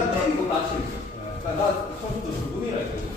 내가 때리고 거야. 그러니까 나 처음부터 두근이라 했거든.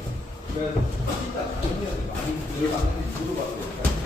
그래서 진짜 강민이한테 많이 들어갔는데 물어봤고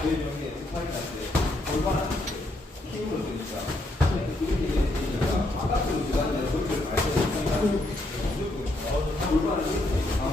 내 명예 골반 안 돼. 힘으로 되니까 이렇게 되니까 바깥으로 들어가는데 거기를 봐야 돼. 무조건 골반을 이렇게 아,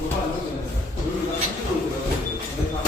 골반을 넣으면 여기가 안쪽으로 들어가야 돼. 내가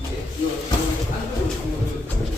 이게 이거 이거 안쪽으로 들어가야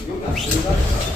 여기 안 들어가니까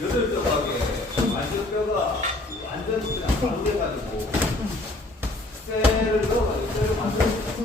여덟 조각에 완전 뼈가 완전 그냥 방대가지고 쇠를 넣어가지고 쇠를 만들었어.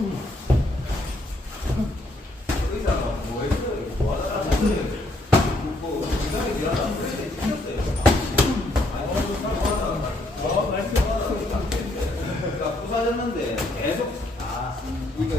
의사가 뭐 했어요? 뭐 하다가 했어요? 뭐 중간에 미안하다 그래 시켰어요. 아니 오늘 뭐 하다가 어 말씀하다가 그러니까 부사졌는데 계속 아 이거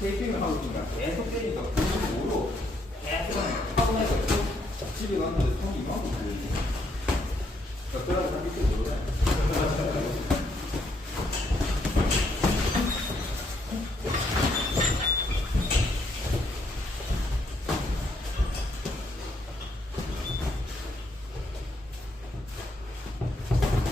테이핑을 하고 있으니까 계속 되니까 그걸 모로 계속 하고 나서 집에 갔는데 손이 이만큼 보이지. 그러니까 그러다 밑에 모르네.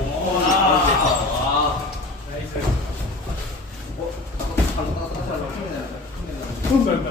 어? 바로 따라 다시 하려고 큰일 났네.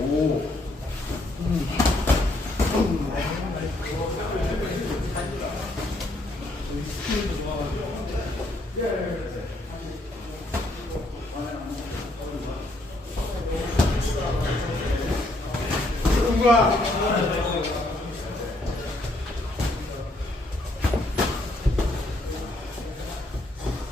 오.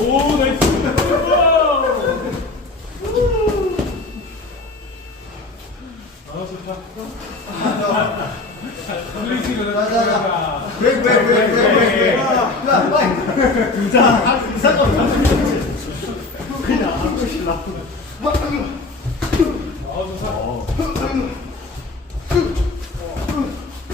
오 나이스 아 좋다. 아 좋다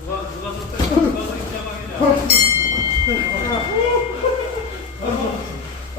누가 누가 줬대 누가 서 입장하느냐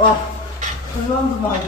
와. 클란드 많이.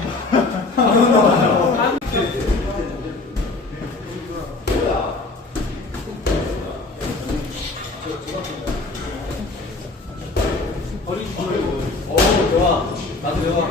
버리지 말고 오, 좋아. 나도 좋아.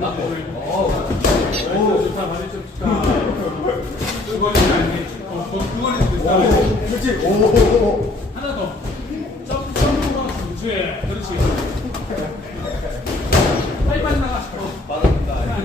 나도. 오. 오 좋다 많이 좀 좋다 그거리는 아니지 어 그거리는 좋다 오. 그렇지. 오. 하나 더 점프 점프가 우주에 그렇지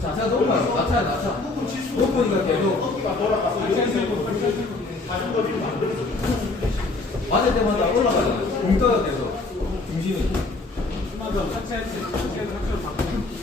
자세가 너무 많아. 낮춰야 낮춰. 높으니까 계속 맞을 때마다 올라가잖아. 붕 떠요 계속. 중심이. 좀만 더 상체한테, 상체한테 상체로 바꾸고.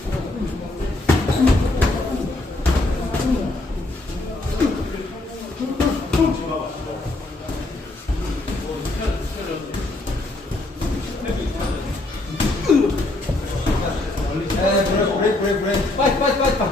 에 브레이크 브레이크 브레이크. 빨리 빨리 빨리 빨리.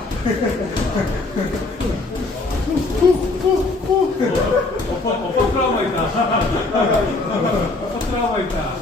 엎어 트라우마 있다. 엎어 트라우마 있다.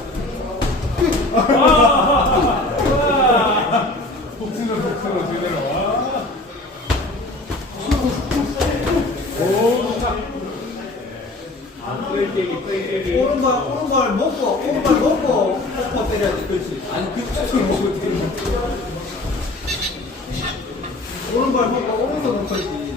오른발 오른발 먹고 오른발 먹고 퍼퍼 때려야지 그렇지. 아니 그 쪽으로 먹고 때리면 오른발 먹고 오른손 놓고야지.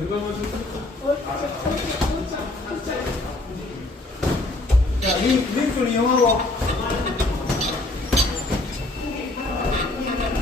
누가 먼저 자 링, 링줄 이용하고.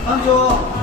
앉아.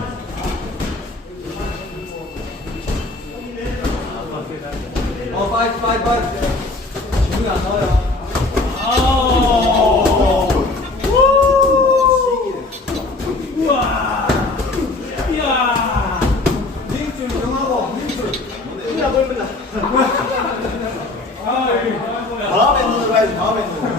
어 파이트 파이트 파이트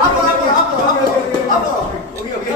앞으로 앞으로 앞으로 앞으로 앞으로 여기 여기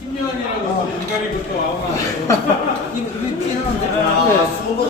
김요한이라고 중간에 그것도 아무나